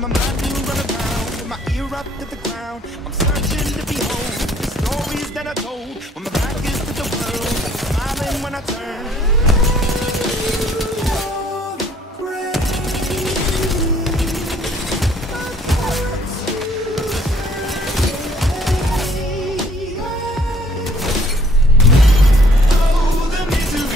my mind to run around with my ear up to the ground. I'm searching to behold the stories that I told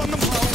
on the wall.